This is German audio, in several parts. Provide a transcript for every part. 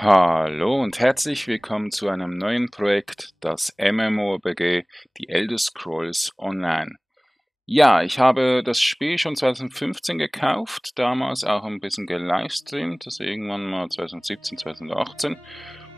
Hallo und herzlich willkommen zu einem neuen Projekt, das MMORPG, die Elder Scrolls Online. Ja, ich habe das Spiel schon 2015 gekauft, damals auch ein bisschen gelivestreamt, also irgendwann mal 2017, 2018.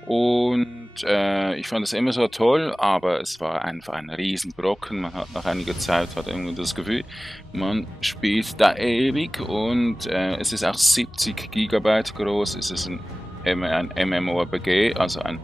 Und äh, ich fand es immer so toll, aber es war einfach ein Riesenbrocken. Man hat nach einiger Zeit hat irgendwie das Gefühl, man spielt da ewig und äh, es ist auch 70 Gigabyte groß. Es ist ein ein MMORPG, also ein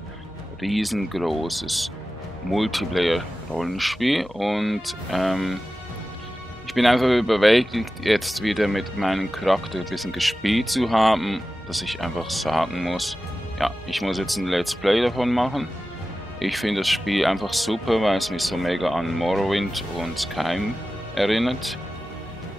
riesengroßes Multiplayer-Rollenspiel und ähm, ich bin einfach überwältigt, jetzt wieder mit meinem Charakter ein bisschen gespielt zu haben, dass ich einfach sagen muss, ja, ich muss jetzt ein Let's Play davon machen. Ich finde das Spiel einfach super, weil es mich so mega an Morrowind und Skyrim erinnert.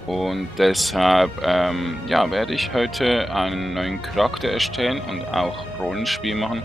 Und deshalb ähm, ja, werde ich heute einen neuen Charakter erstellen und auch Rollenspiel machen.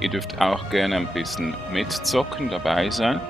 Ihr dürft auch gerne ein bisschen mitzocken, dabei sein,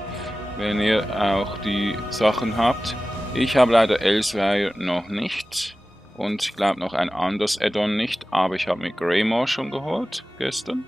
wenn ihr auch die Sachen habt. Ich habe leider Elsewhere noch nicht und ich glaube noch ein anderes Addon nicht, aber ich habe mir Greymore schon geholt gestern.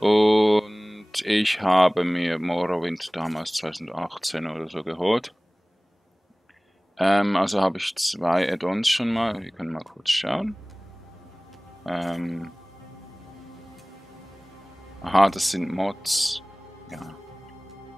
Und ich habe mir Morrowind damals 2018 oder so geholt. Ähm, also habe ich zwei Add-ons schon mal. Wir können mal kurz schauen. Ähm Aha, das sind Mods. Ja.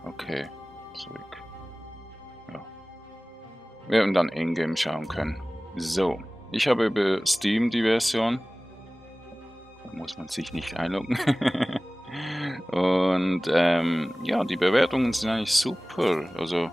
Okay. Zurück. Ja. Wir werden dann Ingame schauen können. So. Ich habe über Steam die Version. Da muss man sich nicht einloggen. Und ähm, ja, die Bewertungen sind eigentlich super. Also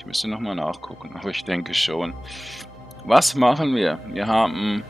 ich müsste nochmal nachgucken, aber ich denke schon. Was machen wir? Wir haben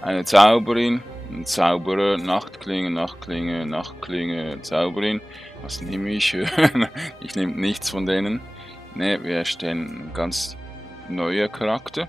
eine Zauberin, ein Zauberer, Nachtklinge, Nachtklinge, Nachtklinge, Zauberin. Was nehme ich? ich nehme nichts von denen. Ne, wir erstellen einen ganz neuen Charakter.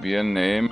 Wir nehmen...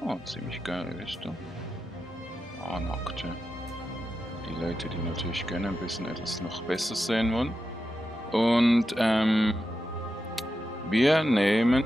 Oh, ziemlich geile Richtung. Ah, Nackte. Die Leute, die natürlich gerne ein bisschen etwas noch besser sehen wollen. Und ähm, wir nehmen,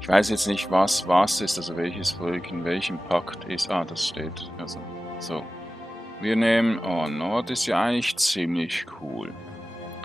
ich weiß jetzt nicht, was was ist, also welches Volk in welchem Pakt ist. Ah, das steht. Also, so. Wir nehmen, oh, Nord ist ja eigentlich ziemlich cool.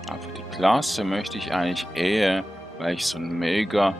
Aber die Klasse möchte ich eigentlich eher, weil ich so ein mega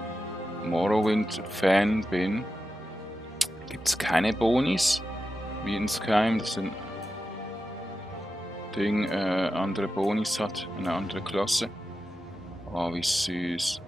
Morrowind-Fan bin. Gibt es keine Bonis wie in Skyrim. Das sind Ding äh, andere Bonis hat, eine andere Klasse. Oh, wie süß.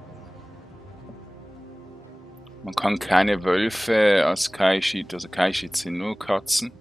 Man kann keine Wölfe als Kaishit, also Kaishit sind nur Katzen.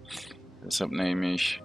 Deshalb nehme ich,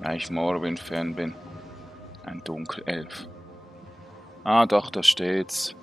weil ich Morrowind-Fan bin, ein Dunkelelf. Ah, doch, da steht's.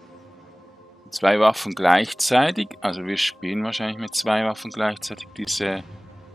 Zwei Waffen gleichzeitig, also wir spielen wahrscheinlich mit zwei Waffen gleichzeitig diese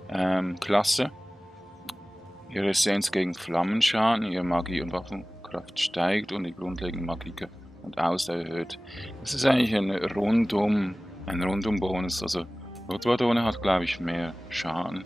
ähm, Klasse. Ihre Resistenz gegen Flammenschaden, ihre Magie und Waffenkraft steigt und die grundlegende Magie und Ausdauer erhöht. Das ist eigentlich ein rundum, ein rundum Bonus. Also Rotwadone hat glaube ich mehr Schaden.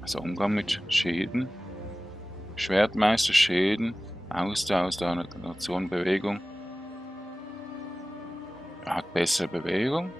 Also Umgang mit Schäden. Schwertmeister Schäden, Ausdauer, Ausdauer, Nation, Bewegung. Er hat bessere Bewegung.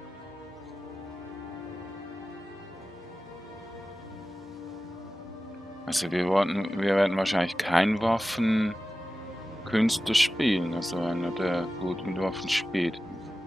Also wir, wollten, wir werden wahrscheinlich kein Waffenkünstler spielen, also einer, der gut mit Waffen spielt.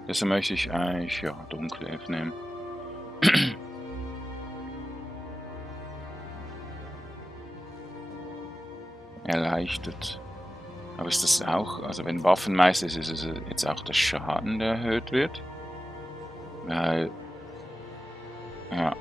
Deshalb möchte ich eigentlich, ja, Dunkelelf nehmen. Erleichtert. Aber ist das auch, also wenn Waffenmeister ist, ist es jetzt auch der Schaden, der erhöht wird? Weil, ja,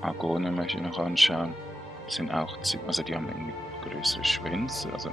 Agone möchte ich noch anschauen sind auch, also die haben irgendwie größere Schwänze, also,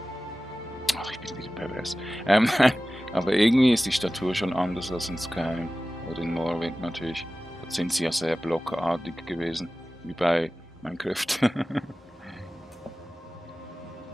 ach, ich bin wieder pervers. Ähm, aber irgendwie ist die Statur schon anders als in Skyrim oder in Morrowind natürlich. Dort sind sie ja sehr blockartig gewesen, wie bei Minecraft.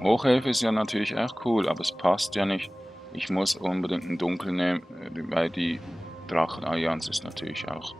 Hochhilfe ist ja natürlich auch cool, aber es passt ja nicht. Ich muss unbedingt einen Dunkel nehmen, weil die Drachenallianz ist natürlich auch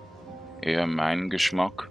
eher mein Geschmack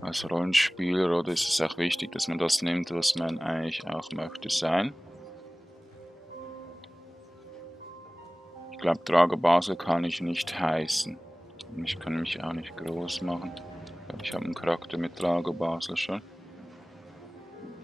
als Rollenspieler oder ist es auch wichtig, dass man das nimmt, was man eigentlich auch möchte sein. Ich glaube, Drago Basel kann ich nicht heißen. Ich kann mich auch nicht groß machen. Ich habe einen Charakter mit Drago Basel schon.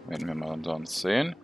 Werden wir mal dann sehen.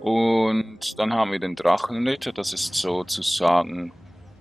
Und dann haben wir den Drachenritter. Das ist sozusagen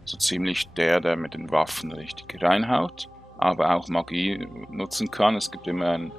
so ziemlich der, der mit den Waffen richtig reinhaut. Aber auch Magie nutzen kann. Es gibt immer einen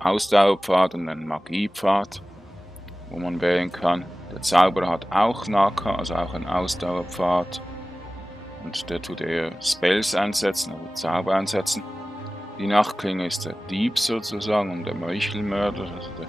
Ausdauerpfad und einen Magiepfad, wo man wählen kann. Der Zauberer hat auch Naka, also auch einen Ausdauerpfad. Und der tut eher Spells einsetzen, also Zauber einsetzen. Die Nachtklinge ist der Dieb sozusagen und der Meuchelmörder, also der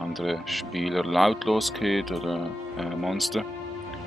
andere Spieler lautlos geht oder äh, Monster.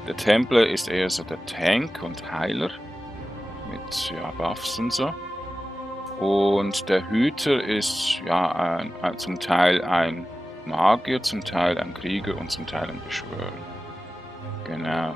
Der Templer ist eher so der Tank und Heiler mit ja, Buffs und so. Und der Hüter ist ja ein, ein, zum Teil ein Magier, zum Teil ein Krieger und zum Teil ein Beschwörer. Genau.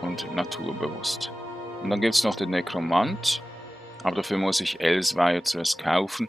Und naturbewusst. Und dann gibt es noch den Nekromant. Aber dafür muss ich Elsweier zuerst kaufen.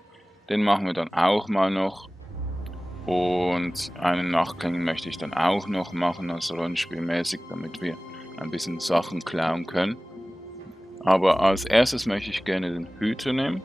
Den machen wir dann auch mal noch. Und einen Nachklang möchte ich dann auch noch machen, also rollenspielmäßig, damit wir ein bisschen Sachen klauen können. Aber als erstes möchte ich gerne den Hüter nehmen,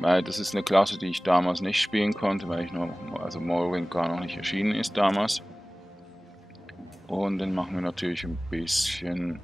weil das ist eine Klasse, die ich damals nicht spielen konnte, weil ich noch, also Morrowind gar noch nicht erschienen ist damals. Und dann machen wir natürlich ein bisschen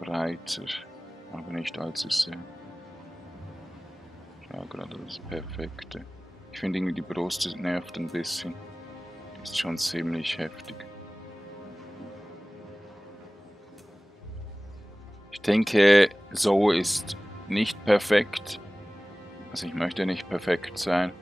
breiter, aber nicht allzu sehr. Ja, gerade das Perfekte. Ich finde irgendwie die Brust nervt ein bisschen. Ist schon ziemlich heftig. Denke, so ist nicht perfekt. Also ich möchte nicht perfekt sein.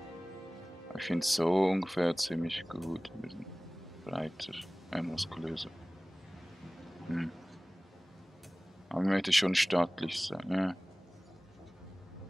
Ich finde so ungefähr ziemlich gut. Ein bisschen breiter, äh, muskulöser. Hm. Aber ich möchte schon stattlich sein. Ja.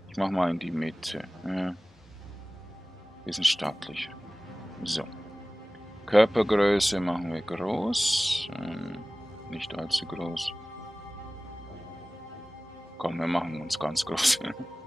Ich mach mal in die Mitte. Ja. Bisschen stattlicher. So. Körpergröße machen wir groß. Ähm, nicht allzu groß. Komm, wir machen uns ganz groß.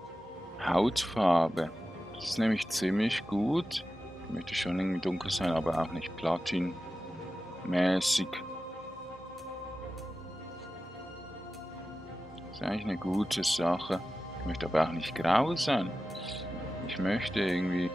Hautfarbe. Das ist nämlich ziemlich gut. Ich möchte schon irgendwie dunkel sein, aber auch nicht platinmäßig. Das ist eigentlich eine gute Sache. Ich möchte aber auch nicht grau sein. Ich möchte irgendwie...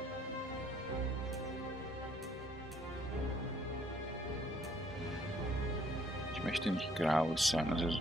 Ich möchte nicht grau sein. Also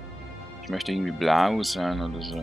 ich möchte irgendwie blau sein oder so.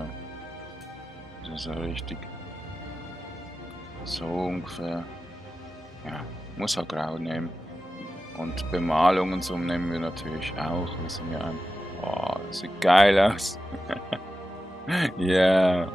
Das ist so richtig. So ungefähr. Ja, muss halt grau nehmen. Und Bemalungen so nehmen wir natürlich auch. Wir sind ja ein. Oh, sieht geil aus. Ja. yeah.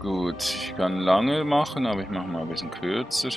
Gut, ich kann lange machen, aber ich mache mal ein bisschen kürzer.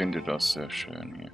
Finde das sehr schön hier.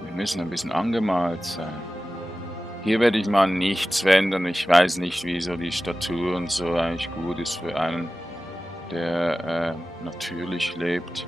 Wir müssen ein bisschen angemalt sein. Hier werde ich mal nichts wenden. Ich weiß nicht, wieso die Statur und so eigentlich gut ist für einen, der äh, natürlich lebt.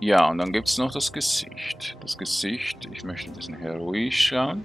Ja, und dann gibt es noch das Gesicht. Das Gesicht, ich möchte ein bisschen heroisch schauen,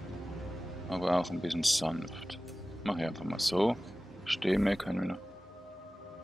aber auch ein bisschen sanft. Mache ich einfach mal so. Stimme können wir noch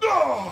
Oh.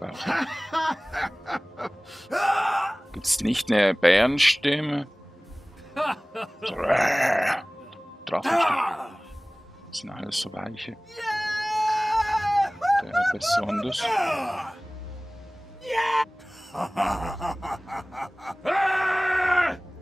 Gibt es nicht eine Bärenstimme? Drachenstimme. Das sind alles so weiche. Der besonders.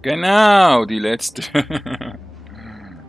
Genau, die letzte.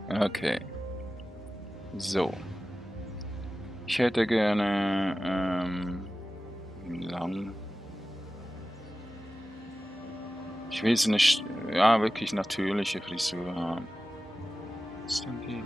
okay. So. Ich hätte gerne ähm, lang. Ich will so eine ja, wirklich natürliche Frisur haben. Was ist denn die?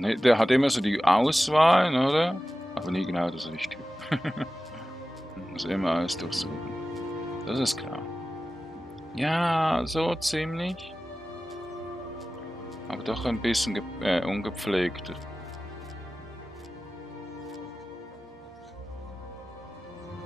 Ne, der hat immer so die Auswahl, oder? Aber nie genau das Richtige. Muss immer alles durchsuchen. Das ist klar. Ja, so ziemlich. Aber doch ein bisschen äh, ungepflegter.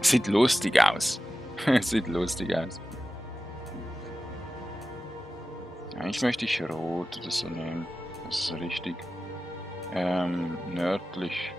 Sieht lustig aus. Sieht lustig aus. Eigentlich möchte ich rot oder so nehmen. Das ist richtig ähm, nördlich.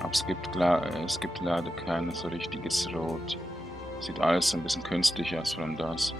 Aber es gibt, es gibt leider kein so richtiges Rot. Sieht alles ein bisschen künstlich aus, von das.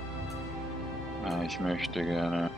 Äh, ich möchte gerne...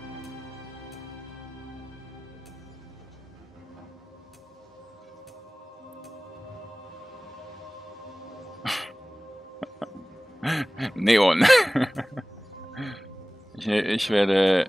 Neon. ich, ich werde...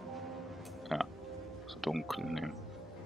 Ja, so dunkel nehmen.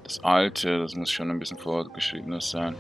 Das alte, das muss schon ein bisschen fortgeschrittener sein.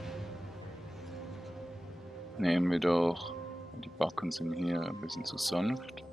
Nehmen wir doch... Die Backen sind hier ein bisschen zu sanft.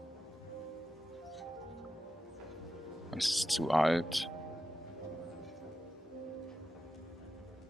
Es ist zu alt.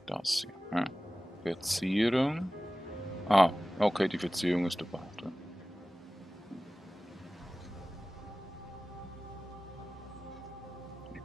Das hier. Hm. Verzierung. Ah, okay, die Verzierung ist dabei. Wir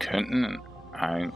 könnten ein...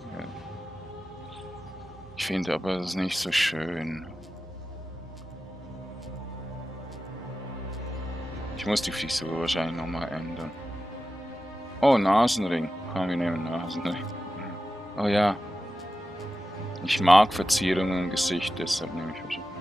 Ich finde aber, das nicht so schön. Ich muss die Frisur wahrscheinlich nochmal ändern. Oh, Nasenring. Komm, wir nehmen Nasenring. Oh ja. Ich mag Verzierungen im Gesicht, deshalb nehme ich wahrscheinlich.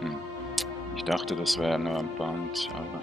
Hm. Ich dachte, das wäre nur ein Band, aber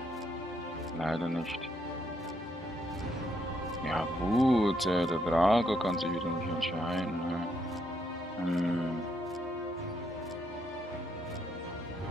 leider nicht. Ja gut, äh, der Drago kann sich wieder nicht entscheiden. Ne? Hm.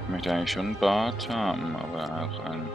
Ich möchte eigentlich schon einen Bart haben, aber auch einen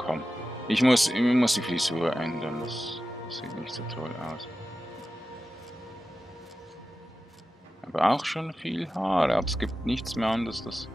komm. Ich muss, ich muss die Frisur ändern, das sieht nicht so toll aus. Aber auch schon viel Haare, aber es gibt nichts mehr anderes, das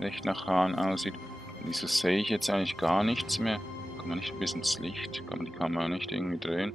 recht nach Haaren aussieht. Wieso sehe ich jetzt eigentlich gar nichts mehr? Kann man nicht ein bisschen das Licht, kann man die Kamera nicht irgendwie drehen?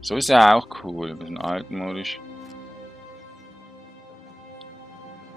So ist er auch cool, ein bisschen altmodisch.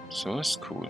So ist cool.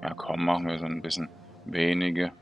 Ja komm, machen wir so ein bisschen weniger.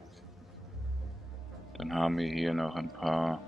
Dann haben wir hier noch ein paar...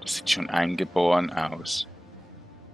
Das sieht schon eingeboren aus.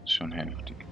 Schon heftig.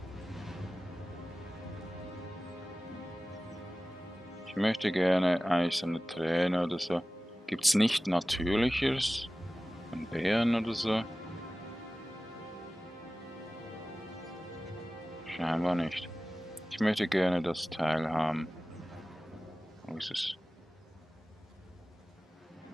Möchte gerne eigentlich so eine Träne oder so. Gibt es nicht natürliches? Ein Bären oder so? Scheinbar nicht. Ich möchte gerne das Teil haben. Wo ist es?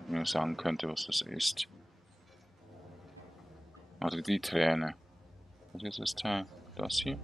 mir sagen könnte, was das ist. Also die Träne. Was ist das Teil? Das hier?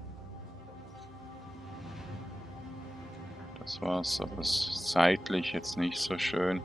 Das war's, aber das ist seitlich jetzt nicht so schön.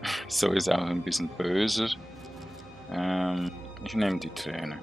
so ist auch ein bisschen böser. Ähm, ich nehme die Träne.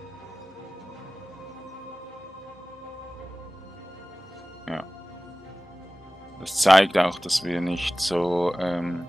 Das zeigt auch, dass wir nicht so ähm,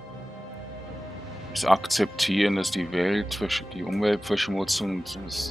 akzeptieren, dass die Welt, die Umweltverschmutzung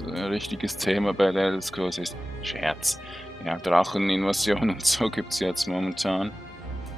ein richtiges Thema bei der Scrolls ist. Scherz. Ja, Dracheninvasion und so gibt es jetzt momentan.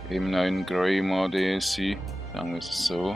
Im neuen Greymore DLC, sagen wir es so.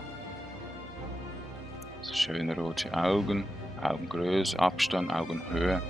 so. Schöne rote Augen, Augengröße, Abstand, Augenhöhe.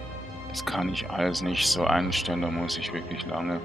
Das kann ich alles nicht so einstellen, da muss ich wirklich lange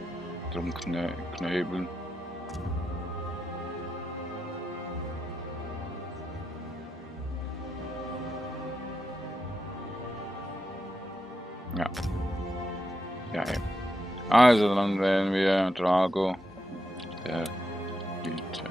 drum knöbeln. Also, dann wählen wir Drago, der Güte.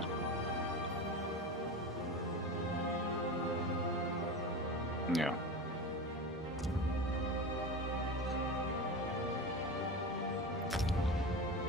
Ja.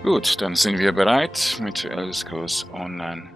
Gut, dann sind wir bereit mit Elder Scrolls Online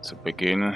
zu beginnen.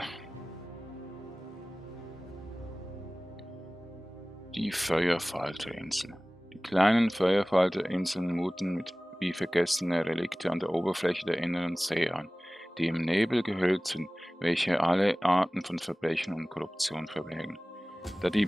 Die Feuerfalterinseln. Die kleinen Feuerfalterinseln muten wie vergessene Relikte an der Oberfläche der inneren See an, die im Nebel gehüllt sind, welche alle Arten von Verbrechen und Korruption verbergen. Da die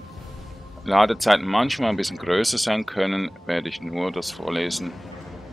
Ladezeiten manchmal ein bisschen größer sein können, werde ich nur das vorlesen,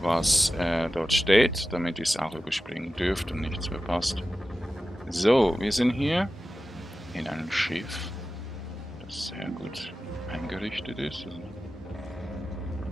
was äh, dort steht, damit ihr es auch überspringen dürft und nichts verpasst. So, wir sind hier in einem Schiff, das sehr gut eingerichtet ist. Also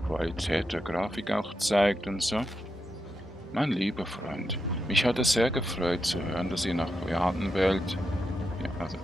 Qualität der Grafik auch zeigt und so. Mein lieber Freund, mich hat es sehr gefreut zu hören, dass ihr nach Beatenwelt, ja, also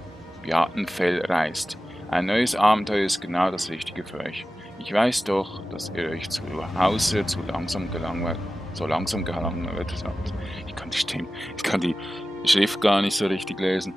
Beatenfell reist. Ein neues Abenteuer ist genau das Richtige für euch. Ich weiß doch, dass ihr euch zu Hause zu langsam gelangweilt, so langsam gelangweilt habt. Ich kann die Stimme, ich kann die Schrift gar nicht so richtig lesen.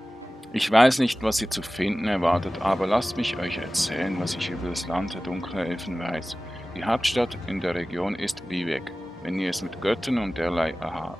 Ich weiß nicht, was ihr zu finden erwartet, aber lasst mich euch erzählen, was ich über das Land der dunklen Elfen weiß. Die Hauptstadt in der Region ist Vivek. Wenn ihr es mit Göttern und derlei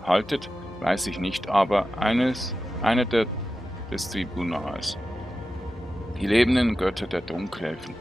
haltet, weiß ich nicht, aber eines, einer der, des Tribunals. Die lebenden Götter der Dunkelelfen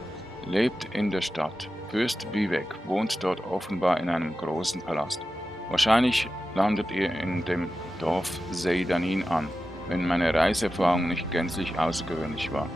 lebt in der Stadt. Fürst Vivek wohnt dort offenbar in einem großen Palast. Wahrscheinlich landet ihr in dem Dorf Seidanin an, wenn meine Reiseerfahrung nicht gänzlich außergewöhnlich war.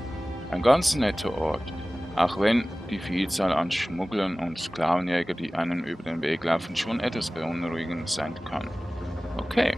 Ein ganz netter Ort, auch wenn die Vielzahl an Schmugglern und Sklavenjäger, die einem über den Weg laufen, schon etwas beunruhigend sein kann. Okay.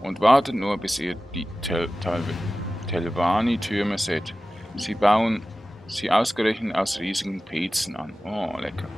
Und wartet nur, bis ihr die Tel Tel Telvani-Türme seht. Sie bauen sie ausgerechnet aus riesigen Pilzen an. Oh, lecker.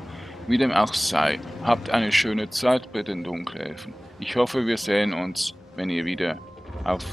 Wie dem auch sei, habt eine schöne Zeit bei den Dunkelelfen. Ich hoffe, wir sehen uns, wenn ihr wieder auf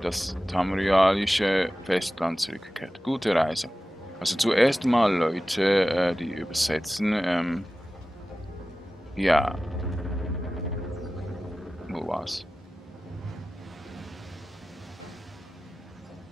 das tamrialische Festland zurückkehrt. Gute Reise. Also zuerst mal Leute, äh, die übersetzen, ähm, ja. Wo war's?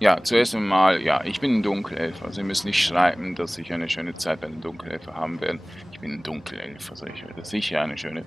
Ja, zuerst einmal, ja, ich bin ein Dunkelelf. Also ihr müsst nicht schreiben, dass ich eine schöne Zeit bei den Dunkelelfen haben werde. Ich bin ein Dunkelelf, also ich werde sicher eine schöne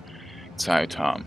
Zeit haben.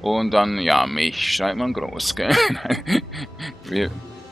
Und dann, ja, mich schreibt man groß, gell? Wir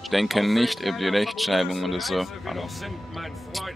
denken nicht über die Rechtschreibung oder so.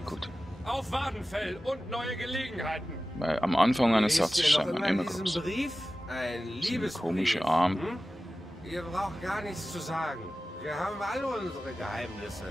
Gut. Auf Wadenfell und neue Gelegenheiten. Weil am Anfang eines Satzes schreibt man immer groß. Brief? Ein Liebesbrief. komische Arm. Hm? Ihr braucht gar nichts zu sagen. Wir haben alle unsere Geheimnisse.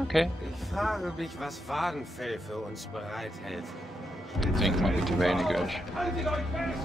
Okay. Ich frage mich, was Wadenfell für uns bereithält. Denk mal bitte weniger. Haltet euch fest!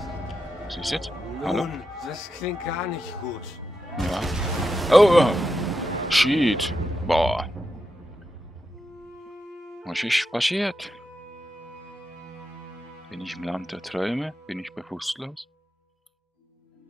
Was ist jetzt? Hallo? Nun, das klingt gar nicht gut. Ja. Oh, oh. Shit. Boah. Was ist passiert? Bin ich im Land der Träume? Bin ich bewusstlos?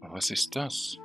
Was ist das?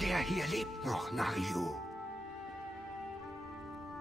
Der hier lebt noch, Nariu.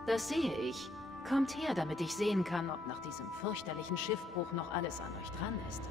Das sehe ich. Kommt her, damit ich sehen kann, ob nach diesem fürchterlichen Schiffbruch noch alles an euch dran ist.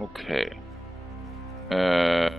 Okay. Äh.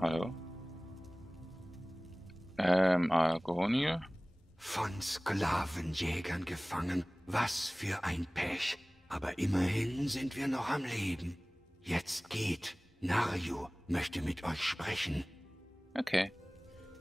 Hallo? Ähm, Argonia? Von Sklavenjägern gefangen. Was für ein Pech. Aber immerhin sind wir noch am Leben. Jetzt geht. Narju möchte mit euch sprechen. Okay.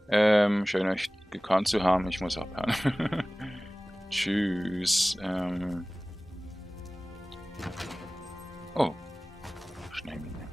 Ähm, schön euch gekannt zu haben. Ich muss abhauen. Tschüss. Ähm. Oh. Schnellmine.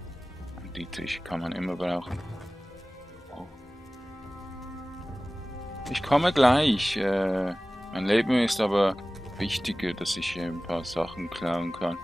Dietrich kann man immer brauchen. Ich komme gleich. Äh, mein Leben ist aber wichtiger, dass ich hier ein paar Sachen klauen kann.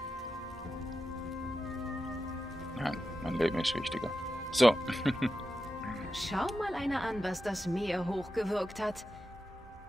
Nein, mein Leben ist wichtiger. So. Schau mal einer an, was das Meer hochgewirkt hat.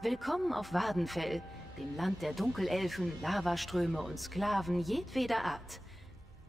Willkommen auf Wadenfell, dem Land der Dunkelelfen, Lavaströme und Sklaven jedweder Art.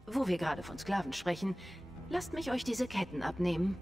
Wo wir gerade von Sklaven sprechen, lasst mich euch diese Ketten abnehmen.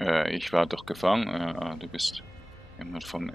Äh, ich war doch gefangen. Äh, ah, du bist immer von,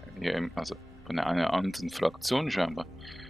also von einer anderen Fraktion scheinbar.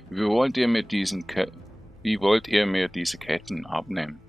Wie wollt ihr mir diesen Ke Wie wollt ihr mir diese Ketten abnehmen?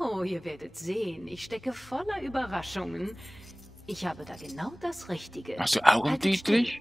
Oh, ihr werdet sehen. Ich stecke voller Überraschungen. Ich habe da genau das Richtige. Hast du Augen, Dietrich?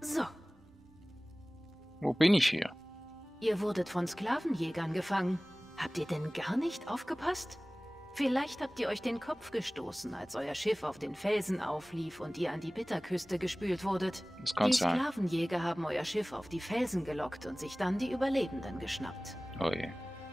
So. Wo bin ich hier? Ihr wurdet von Sklavenjägern gefangen. Habt ihr denn gar nicht aufgepasst? Vielleicht habt ihr euch den Kopf gestoßen, als euer Schiff auf den Felsen auflief und ihr an die Bitterküste gespült wurdet. Das kann die sein. Sklavenjäger haben euer Schiff auf die Felsen gelockt und sich dann die Überlebenden geschnappt. Oh je.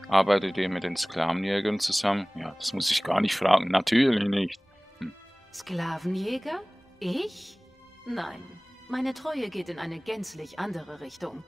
Arbeitet ihr mit den Sklavenjägern zusammen? Ja, das muss ich gar nicht fragen. Natürlich nicht. Hm. Sklavenjäger? Ich? Nein. Meine Treue geht in eine gänzlich andere Richtung.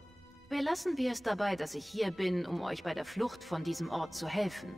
Belassen wir es dabei, dass ich hier bin, um euch bei der Flucht von diesem Ort zu helfen.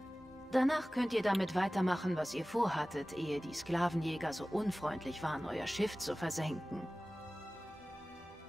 Danach könnt ihr damit weitermachen, was ihr vorhattet, ehe die Sklavenjäger so unfreundlich waren, euer Schiff zu versenken.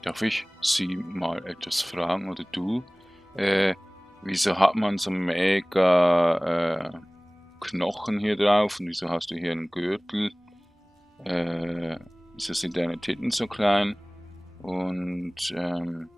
Darf ich Sie mal etwas fragen, oder du? Äh, Wieso hat man so mega äh, Knochen hier drauf und wieso hast du hier einen Gürtel? Äh, wieso sind deine Titten so klein? Und, ähm,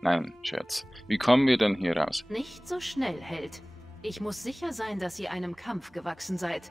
nein, Scherz. Wie kommen wir denn hier raus? Nicht so schnell, Held. Ich muss sicher sein, dass ihr einem Kampf gewachsen seid.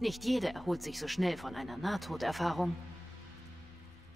Nicht jeder erholt sich so schnell von einer Nahtoderfahrung.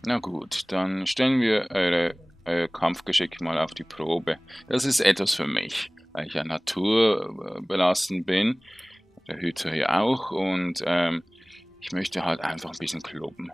Na gut, dann stellen wir eure, euer Kampfgeschick mal auf die Probe. Das ist etwas für mich, weil ich ja naturbelassen bin. Der Hüter hier auch und ähm, ich möchte halt einfach ein bisschen kloppen.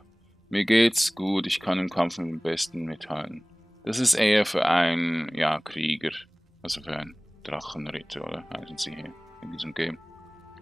Mir geht's gut, ich kann im Kampf mit dem Besten mithalten. Das ist eher für einen, ja, Krieger, also für einen Drachenritter, oder heißen sie hier in diesem Game.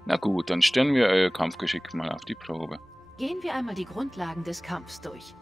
Na gut, dann stellen wir euer Kampfgeschick mal auf die Probe. Gehen wir einmal die Grundlagen des Kampfs durch.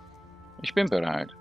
Ich bin bereit.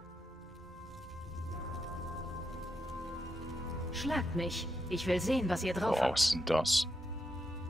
Schlagt mich. Ich will sehen, was ihr drauf Oh, habt. was ist denn das?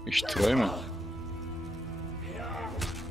Ich träume.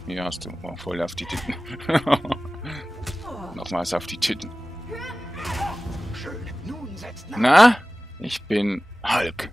Hier hast du oh, voll auf die Titten. Nochmals auf die Titten. Schön. Nun setzt nach. Na? Ich bin Hulk.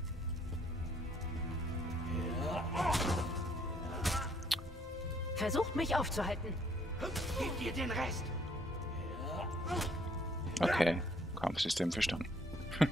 Versucht mich aufzuhalten. Gebt ihr den Rest. Okay, Kampfsystem verstanden.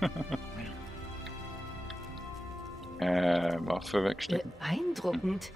äh, Waffe wegstecken. Beeindruckend.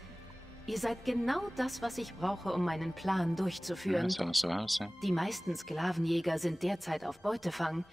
Ihr seid genau das, was ich brauche, um meinen Plan Ja, durchzuführen. sah so aus, ja. Die meisten Sklavenjäger sind derzeit auf Beutefang.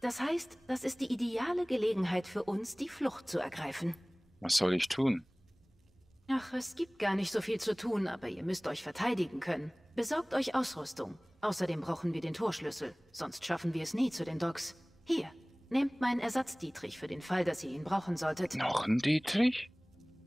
Das heißt, das ist die ideale Gelegenheit für uns, die Flucht zu ergreifen. Was soll ich tun? Ach, es gibt gar nicht so viel zu tun, aber ihr müsst euch verteidigen können. Besorgt euch Ausrüstung. Außerdem brauchen wir den Torschlüssel, sonst schaffen wir es nie zu den Docks. Hier, nehmt meinen Ersatz-Dietrich für den Fall, dass ihr ihn brauchen solltet. Noch ein Dietrich?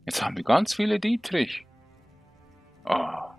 Jetzt haben wir ganz viele Dietrich. Oh.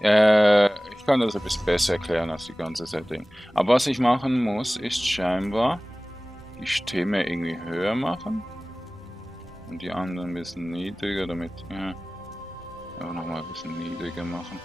Äh, ich kann das ein bisschen besser erklären als die ganze Setting. Aber was ich machen muss, ist scheinbar die Stimme irgendwie höher machen. Und die anderen ein bisschen niedriger, damit, ja, auch nochmal ein bisschen niedriger machen.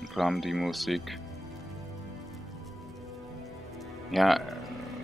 Und vor allem die Musik. Ja, äh,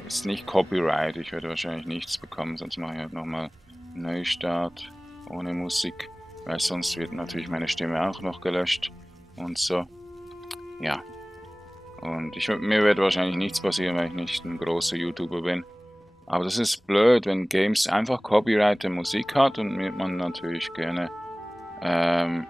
ist nicht Copyright. Ich werde wahrscheinlich nichts bekommen, sonst mache ich halt nochmal Neustart ohne Musik. Weil sonst wird natürlich meine Stimme auch noch gelöscht und so. Ja. Und ich, mir wird wahrscheinlich nichts passieren, weil ich nicht ein großer YouTuber bin. Aber das ist blöd, wenn Games einfach Copyright der Musik hat und man natürlich gerne ähm,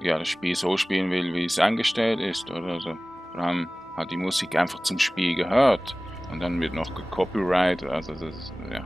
ja, das Spiel so spielen will, wie es eingestellt ist. Oder also, vor allem hat die Musik einfach zum Spiel gehört. Und dann wird noch gecopyright. Also das ist ja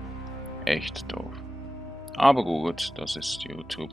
echt doof. Aber gut, das ist YouTube.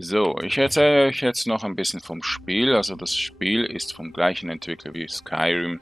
So, ich erzähle euch jetzt noch ein bisschen vom Spiel. Also das Spiel ist vom gleichen Entwickler wie Skyrim,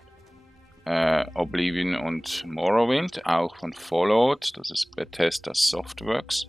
äh, Oblivion und Morrowind, auch von Fallout. Das ist Bethesda Softworks.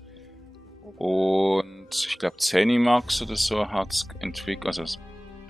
Und ich glaube Zenimax oder so hat es entwickelt. Also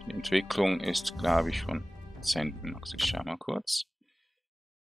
die Entwicklung ist, glaube ich, von Zenimax. Ich schau mal kurz.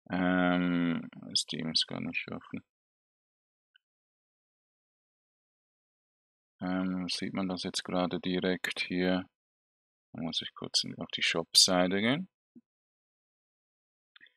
Ähm, Steam ist gar nicht offen. Ähm, sieht man das jetzt gerade direkt hier? Da muss ich kurz auf die Shop-Seite gehen.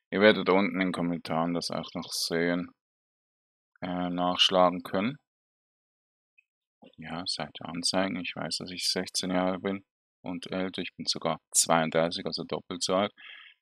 Ihr werdet unten in den Kommentaren das auch noch sehen, äh, nachschlagen können. Ja, Seite anzeigen. Ich weiß, dass ich 16 Jahre bin und älter. Ich bin sogar 32, also doppelt so alt.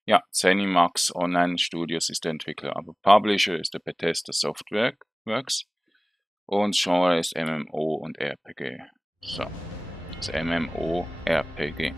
Ja, Zenimax Online Studios ist der Entwickler, aber Publisher ist der Bethesda Softworks und Genre ist MMO und RPG. So, das MMO RPG.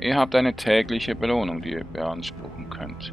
Ihr habt eine tägliche Belohnung, die ihr beanspruchen könnt.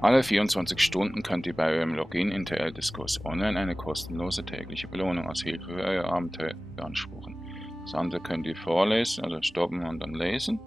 Alle 24 Stunden könnt ihr bei eurem Login in TL Discourse Online eine kostenlose tägliche Belohnung als Hilfe für euer Abenteuer beanspruchen. Das andere könnt ihr vorlesen, also stoppen und dann lesen.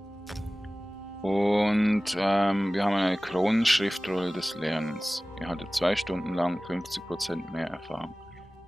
Und ähm, wir haben eine Kronenschriftrolle des Lernens. Ihr hattet zwei Stunden lang 50% mehr Erfahrung.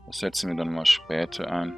Das setzen wir dann mal später ein.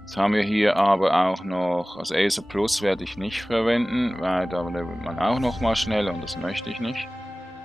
Jetzt haben wir hier aber auch noch, also Acer Plus werde ich nicht verwenden, weil da wird man auch noch mal schneller und das möchte ich nicht.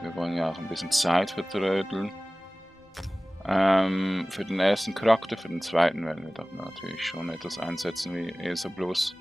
Wir wollen ja auch ein bisschen Zeit vertrödeln. Ähm, für den ersten Charakter, für den zweiten werden wir dann natürlich schon etwas einsetzen wie Acer Plus.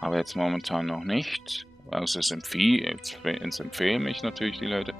Aber jetzt momentan noch nicht. Also es, empfehle, empfehlen mich natürlich die Leute.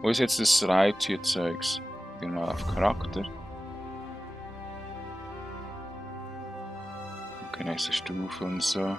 Wo ist jetzt das Reittierzeugs? Gehen wir mal auf Charakter. Okay, nächste Stufe und so.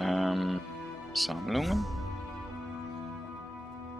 Ähm, Sammlungen.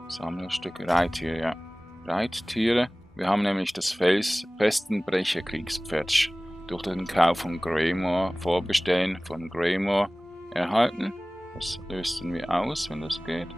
Sammlerstücke. Reittiere, ja. Reittiere. Wir haben nämlich das Fels Festenbrecher Kriegspferd durch den Kauf von Greymore, Vorbestellen von Greymore erhalten. Das lösten wir aus, wenn das geht.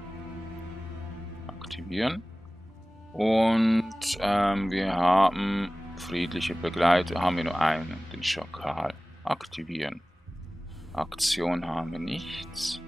Aktivieren. Und ähm, wir haben friedliche Begleiter, haben wir nur einen, den Schakal. Aktivieren. Aktion haben wir nichts.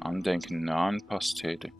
Andenken nahen Pastete.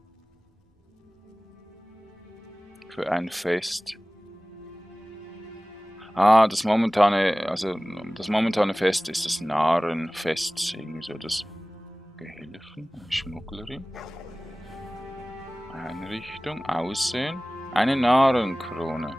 Für ein Fest. Ah, das momentane, also das momentane Fest ist das Narrenfest. Irgendwie so das Gehilfen, Schmugglerin. Einrichtung, Aussehen. Eine Narrenkrone.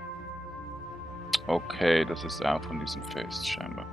Okay, das ist auch von diesem Fest scheinbar.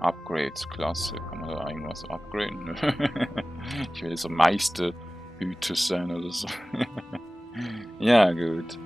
Upgrades, klasse. Kann man da irgendwas upgraden? ich will so Meisterhüter sein oder so. ja, gut.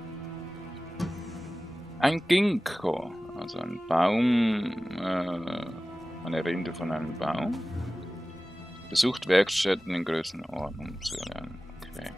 Ein Ginkgo, also ein Baum, äh, eine Rinde von einem Baum. Besucht Werkstätten in Größenordnung zu lernen. Okay.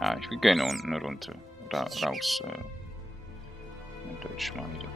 Ah, ich will gerne unten runter. Ra raus. Äh, in Deutsch mal wieder.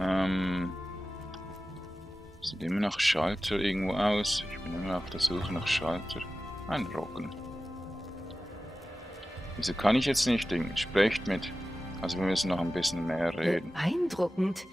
Ähm, sieht immer nach Schalter irgendwo aus. Ich bin immer auf der Suche nach Schalter. Ein Roggen. Wieso kann ich jetzt nicht Ding? Sprecht mit. Also wir müssen noch ein bisschen mehr reden. Beeindruckend.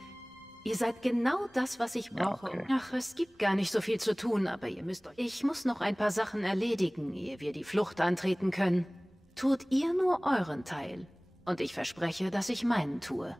Ihr seid genau das, was ich brauche. Ja, okay. Ach, es gibt gar nicht so viel zu tun, aber ihr müsst euch... Ich muss noch ein paar Sachen erledigen, ehe wir die Flucht antreten können. Tut ihr nur euren Teil. Und ich verspreche, dass ich meinen tue.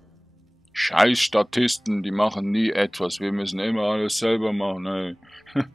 Scheiß Statisten, die machen nie etwas. Wir müssen immer alles selber machen. Ey.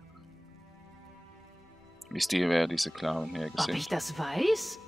Wisst ihr, wer diese Clown hier Ob gesehen ich das weiß?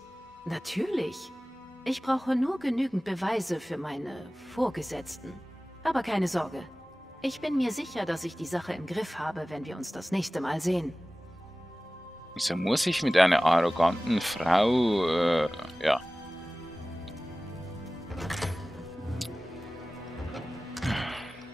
Natürlich. Ich brauche nur genügend Beweise für meine Vorgesetzten. Aber keine Sorge. Ich bin mir sicher, dass ich die Sache im Griff habe, wenn wir uns das nächste Mal sehen. Wieso muss ich mit einer arroganten Frau, äh, ja.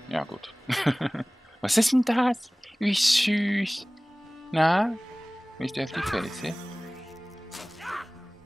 Ja, gut. Was ist denn das? Wie süß. Na? Du auf die Fresse?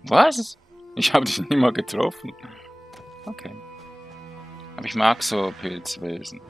Was? Ich habe dich nicht mal getroffen. Okay. Aber ich mag so Pilzwesen.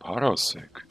Parasek.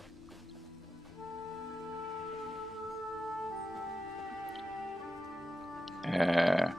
Äh.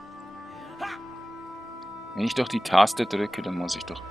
Wenn ich doch die Taste drücke, dann muss ich doch...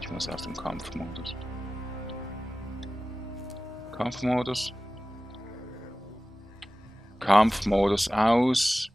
Ich muss aus dem Kampfmodus. Kampfmodus. Kampfmodus aus.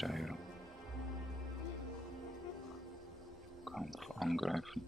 Steuerung. Kampf angreifen.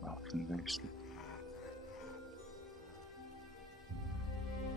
Waffen wechseln.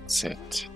Z.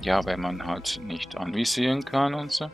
Ja, wenn man halt nicht anvisieren kann und so.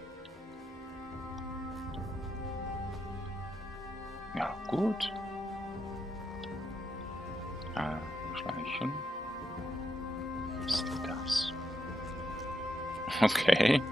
Okay.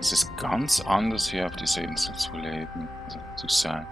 Es ist ganz anders hier auf dieser Insel zu leben, also zu sein.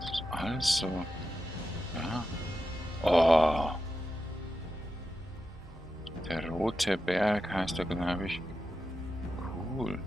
Das ist alles so. Ja. Oh. Der rote Berg heißt er, glaube ich. Cool.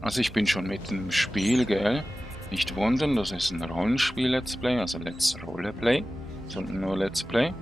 Also ich bin schon mitten im Spiel, gell? Nicht wundern, das ist ein Rollenspiel-Let's Play, also Let's Roleplay, sondern nur Let's Play.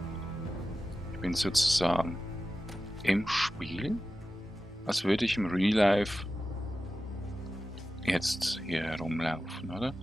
Ich bin sozusagen im Spiel, als würde ich im Real Life jetzt hier herumlaufen, oder?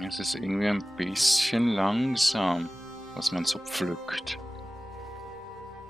Es ist irgendwie ein bisschen langsam, was man so pflückt.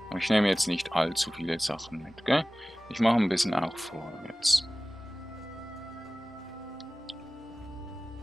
Aber ich nehme jetzt nicht allzu viele Sachen mit, gell? Ich mache ein bisschen auch vorwärts.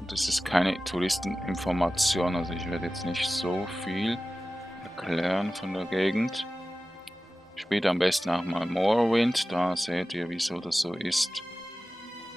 Und das ist keine Touristeninformation, also ich werde jetzt nicht so viel erklären von der Gegend. Später am besten auch mal Morrowind, da seht ihr, wieso das so ist.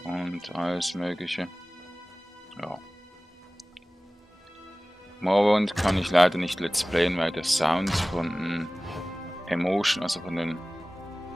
Und alles mögliche. Ja. Morrowind kann ich leider nicht let's playen, weil der Sound von den Emotion, also von den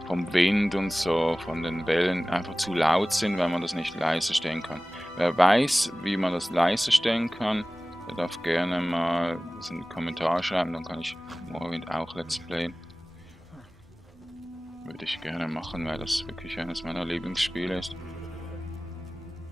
vom Wind und so, von den Wellen einfach zu laut sind, weil man das nicht leise stellen kann. Wer weiß, wie man das leise stellen kann, der darf gerne mal das in die Kommentare schreiben, dann kann ich Morrowind auch let's playen. Würde ich gerne machen, weil das wirklich eines meiner Lieblingsspiele ist.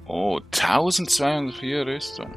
Oh, 1204 Rüstung.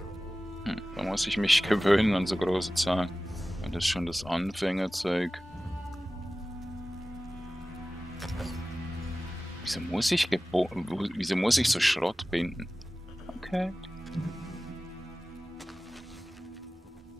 Hm, da muss ich mich gewöhnen an so große Zahlen. Das ist schon das Anfängerzeug. Wieso muss ich gebo wieso muss ich so Schrott binden? Okay.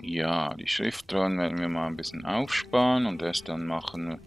Ja, die Schriftrollen werden wir mal ein bisschen aufsparen und erst dann machen,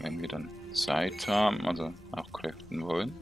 wenn wir dann Zeit haben, also auch kräften wollen.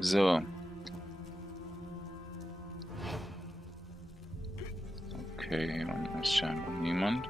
So. Okay, und ist scheinbar niemand.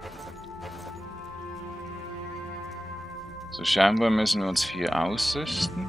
So, scheinbar müssen wir uns hier ausrüsten.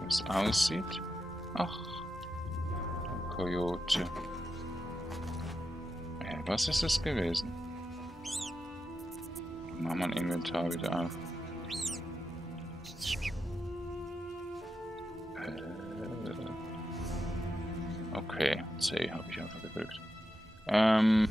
Wie es aussieht. Ach, der Coyote. Was ist das gewesen? Machen wir ein Inventar wieder auf. Äh, okay, C habe ich einfach gedrückt. Ähm,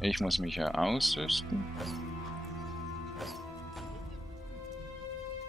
ich muss mich ja ausrüsten.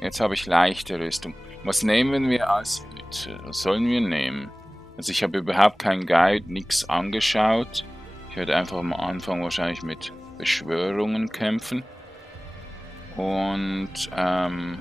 Jetzt habe ich leichte Rüstung. Was nehmen wir als? Was sollen wir nehmen? Also ich habe überhaupt keinen Guide, nichts angeschaut. Ich werde einfach am Anfang wahrscheinlich mit Beschwörungen kämpfen. Und ähm,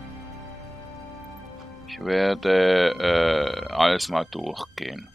ich werde äh, alles mal durchgehen.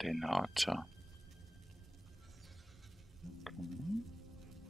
Denata.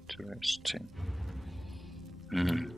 Interesting. Hm.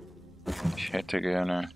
Ich hätte gerne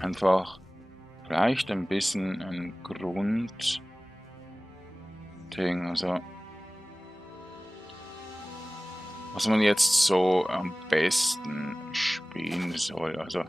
einfach vielleicht ein bisschen ein Grundding, also was man jetzt so am besten spielen soll. Also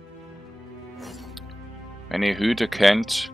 wenn ihr Hüte kennt,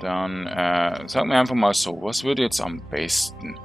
dann äh, sagt mir einfach mal so, was würde jetzt am besten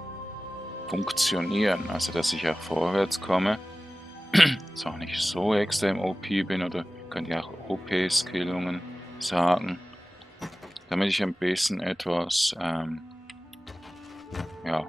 funktionieren? Also dass ich auch vorwärts komme jetzt auch nicht so extrem OP bin oder könnt ihr auch OP-Skillungen sagen, damit ich ein bisschen etwas, ähm, ja,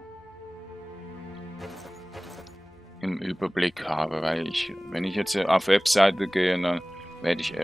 im Überblick habe, weil ich, wenn ich jetzt auf Webseite gehe, dann werde ich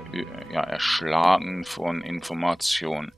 ja, erschlagen von Informationen.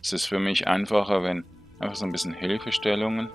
Es ist für mich einfacher, wenn einfach so ein bisschen Hilfestellungen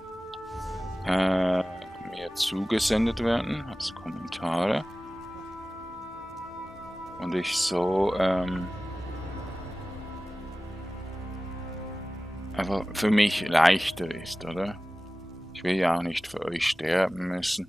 äh, mir zugesendet werden als Kommentare. Und ich so ähm, einfach für mich leichter ist, oder? Ich will ja auch nicht für euch sterben müssen.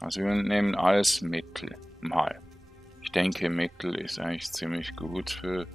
Also wir nehmen alles Mittel mal. Ich denke Mittel ist eigentlich ziemlich gut für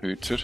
Hüter.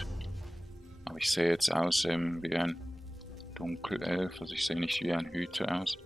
Aber ich sehe jetzt außerdem wie ein Dunkelelf, also ich sehe nicht wie ein Hüter aus.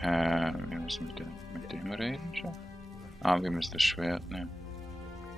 Äh, wir müssen mit dem, mit dem reden schon. Ah, wir müssen das Schwert nehmen.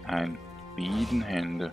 Ein Biedenhände.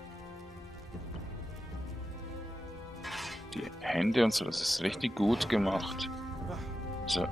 Die Hände und so, das ist richtig gut gemacht. So.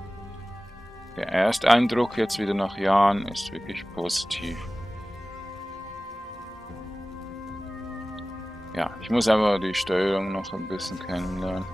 Der Ersteindruck jetzt wieder nach Jahren ist wirklich positiv. Ja, ich muss aber die Steuerung noch ein bisschen kennenlernen.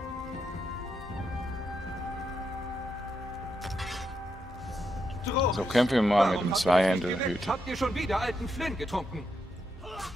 So kämpfen wir mal mit dem Zweihänder-Hüter. Habt ihr schon wieder alten Flynn getrunken?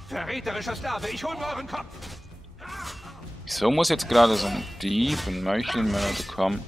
Verräterischer Sklave, ich hol mir euren Kopf! Wieso muss jetzt gerade so ein Dieb und Meuchelmörder kommen?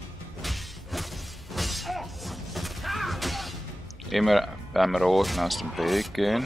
Immer beim Roten aus dem Weg gehen.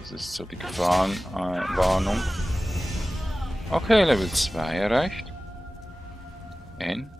Das ist so die Gefahrenwarnung. Äh, Okay, Level 2 erreicht. N.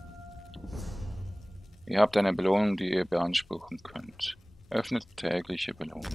Ihr habt eine Belohnung, die ihr beanspruchen könnt. Öffnet tägliche Belohnung.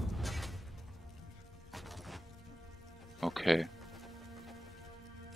Okay.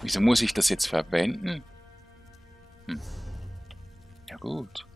Wieso muss ich das jetzt verwenden? Hm. Ja gut.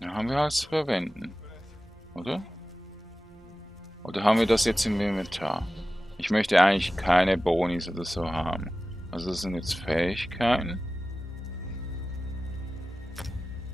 Dann haben wir zu verwenden. Oder? Oder haben wir das jetzt im Inventar? Ich möchte eigentlich keine Bonis oder so haben. Also das sind jetzt Fähigkeiten.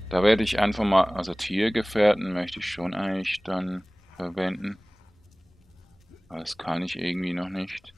Da werde ich einfach mal, also Tiergefährten möchte ich schon eigentlich dann verwenden. Aber das kann ich irgendwie noch nicht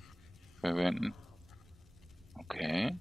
verwenden. Okay.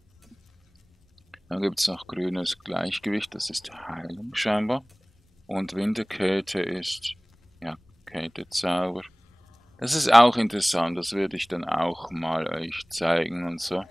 Dann gibt es noch grünes Gleichgewicht, das ist Heilung scheinbar. Und Winterkälte ist, ja, Kältezauber. Das ist auch interessant, das würde ich dann auch mal euch zeigen und so.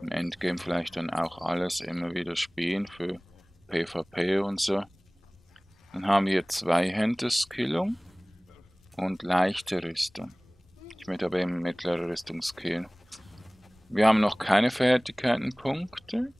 Im Endgame vielleicht dann auch alles immer wieder spielen für PvP und so. Dann haben wir zwei Händeskillung und leichte Rüstung. Ich möchte aber eben mittlere Rüstung skillen. Wir haben noch keine Fertigkeitenpunkte.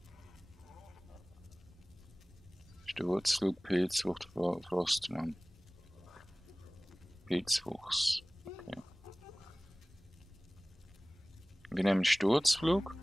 Sturzflug, Pilzwucht, Frostmann. Pilzwuchs. Okay. Wir nehmen Sturzflug.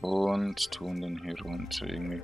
Und tun den hier runter irgendwie.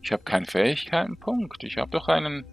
Ich habe keinen Fähigkeitenpunkt. Ich habe doch einen...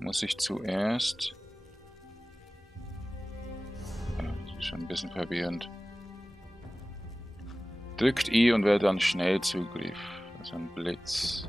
Muss ich zuerst... Ja, das ist schon ein bisschen verwirrend. Drückt I und wählt dann Schnellzugriff. Also ein Blitz.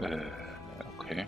Äh, okay.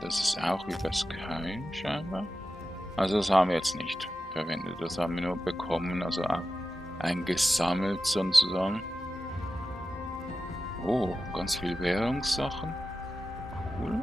Das ist auch bei Sky scheinbar. Also das haben wir jetzt nicht verwendet. Das haben wir nur bekommen, also eingesammelt sozusagen. Oh, ganz viel Währungssachen. Cool.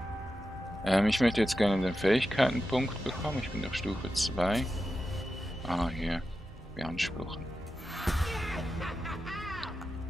Ähm, ich möchte jetzt gerne den Fähigkeitenpunkt bekommen. Ich bin auf Stufe 2. Ah, hier. Beanspruchen.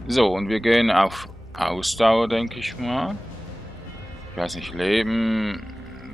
So, und wir gehen auf Ausdauer, denke ich mal. Ich weiß nicht, Leben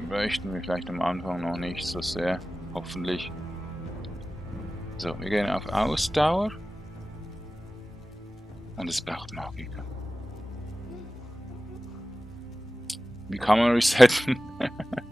möchten wir vielleicht am Anfang noch nicht so sehr. Hoffentlich. So, wir gehen auf Ausdauer. Und es braucht Magiker. Wie kann man resetten?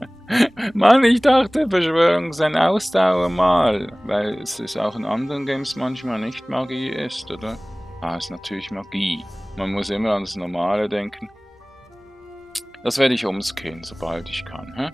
Mann, ich dachte, Beschwörung sein Ausdauer mal. Weil es ist auch in anderen Games manchmal nicht Magie ist, oder? Ah, ist natürlich Magie. Man muss immer an das Normale denken. Das werde ich umskillen, sobald ich kann. Hä?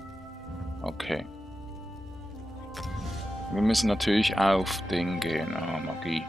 Okay. Wir müssen natürlich auf Ding gehen. Ah, Magie.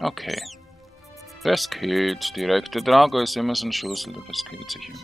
Okay. Das killt direkt. Der Drago ist immer so ein Schussel, das killt sich immer.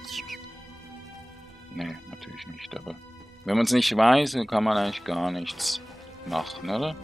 Nee, natürlich nicht, aber... Wenn man es nicht weiß, kann man eigentlich gar nichts machen, oder?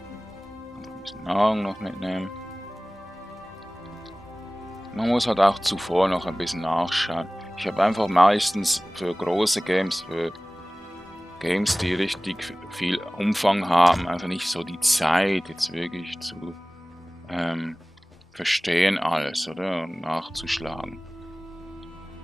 Nahrung noch mitnehmen. Man muss halt auch zuvor noch ein bisschen nachschauen. Ich habe einfach meistens für große Games, für Games, die richtig viel Umfang haben, einfach nicht so die Zeit, jetzt wirklich zu ähm, verstehen alles, oder? Und nachzuschlagen.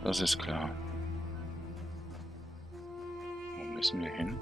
Das ist klar. Wo müssen wir hin?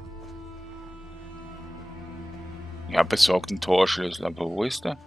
Ich habe besorgt einen Torschlüssel, aber wo ist der?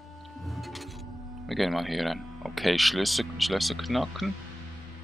Wir gehen mal hier rein. Okay, Schlüssel, Schlösser knacken.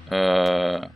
Äh,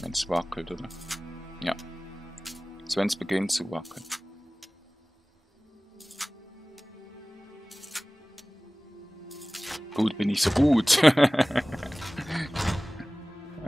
Wenn es wackelt, oder? Ja. Wenn es beginnt zu wackeln. Gut, bin ich so gut.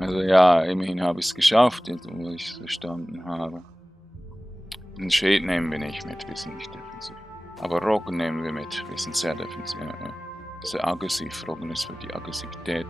also ja, immerhin habe ich es geschafft, wo ich es verstanden habe. Ein Shade nehmen wir nicht mit, wir sind nicht defensiv. Aber Roggen nehmen wir mit, wir sind sehr defensiv. Sehr aggressiv, Roggen ist für die Aggressivität.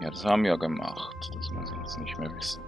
Ja, das haben wir ja gemacht. Das muss ich jetzt nicht mehr wissen.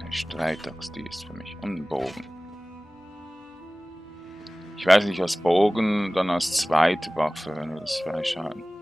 Eine Streitaxt, die ist für mich. Und ein Bogen. Ich weiß nicht, was Bogen dann als zweite Waffe, wenn wir das freischalten.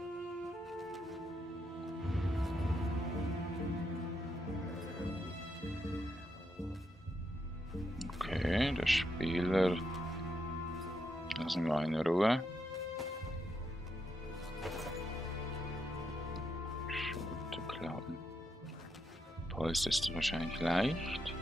Lassen wir in Ruhe. Polster ist wahrscheinlich leicht.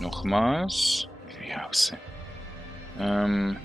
Nochmals. Wie aussehen. Ähm.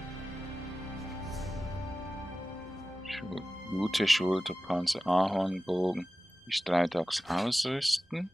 Gute Schulter, Panzer, Ahornbogen, die Streitachs ausrüsten.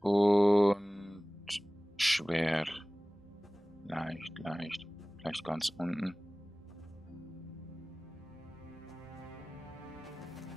Und schwer. Leicht, leicht. Vielleicht ganz unten.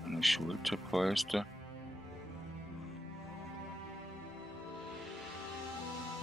Eine Schulterpolster.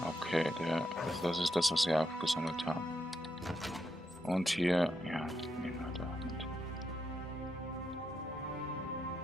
Okay, der, das ist das, was wir aufgesammelt haben. Und hier, ja, nehmen wir da mit.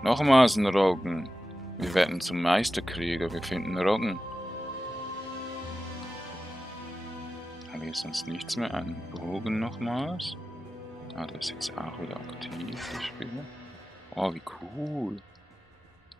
Nochmals ein Roggen. Wir werden zum Meisterkrieger. Wir finden Roggen. Habe ich sonst nichts mehr? Ein Bogen nochmals. Ah, der ist jetzt auch wieder aktiv, das Spiel. Oh, wie cool.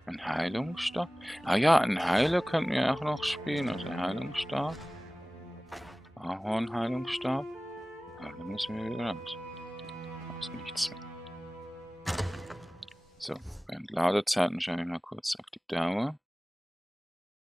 Ein Heilungsstab? Ah ja, ein Heiler könnten wir auch noch spielen. Also ein Heilungsstab. Ahorn-Heilungsstab. Ah, dann müssen wir wieder raus. Da ist nichts mehr. So, während Ladezeiten schaue ich mal kurz auf die Dauer.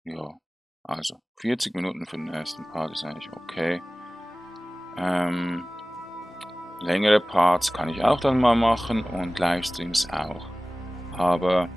Ja, also 40 Minuten für den ersten Part ist eigentlich okay. Ähm, längere Parts kann ich auch dann mal machen und Livestreams auch. Aber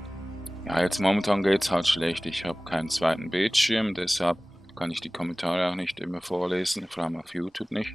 ja, jetzt momentan geht es halt schlecht. Ich habe keinen zweiten Bildschirm, deshalb kann ich die Kommentare auch nicht immer vorlesen, vor allem auf YouTube nicht.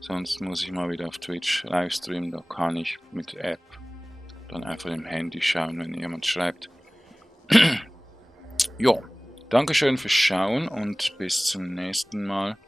Sonst muss ich mal wieder auf Twitch livestreamen, da kann ich mit App dann einfach im Handy schauen, wenn jemand schreibt. ja, Dankeschön fürs Schauen und bis zum nächsten Mal.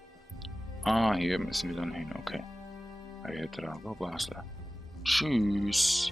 Ah, hier müssen wir dann hin, okay. Euer Drago Basler. Tschüss.